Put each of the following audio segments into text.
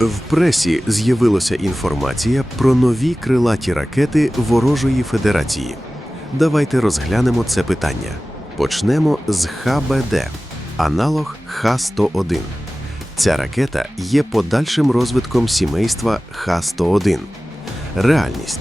В пресі з'явилася інформація про нові крилаті ракети ворожої федерації. Давайте розглянемо це питання. Почнемо з ХБД, аналог Х-101. Ця ракета є подальшим розвитком сімейства Х-101. Реальність.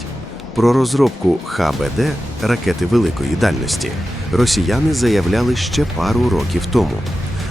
Про розробку ХБД ракети великої дальності росіяни заявляли ще пару років тому.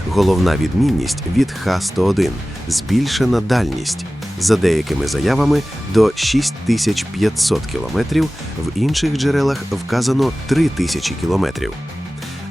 Головна відмінність від Х-101 – збільшена дальність. За деякими заявами до 6500 кілометрів, в інших джерелах вказано 3000 кілометрів.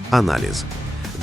Аналіз.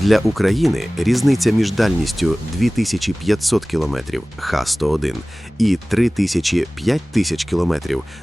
Для України різниця між дальністю 2500 км Х-101 і 3000-5000 км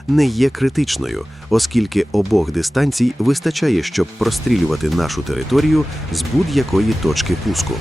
не є критичною, оскільки обох дистанцій вистачає, щоб прострілювати нашу територію з будь-якої точки пуску.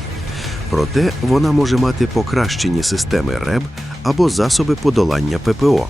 Проте вона може мати покращені системи РЕБ або засоби подолання ППО.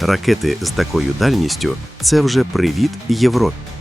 Ракети з такою дальністю це вже привіт Європі.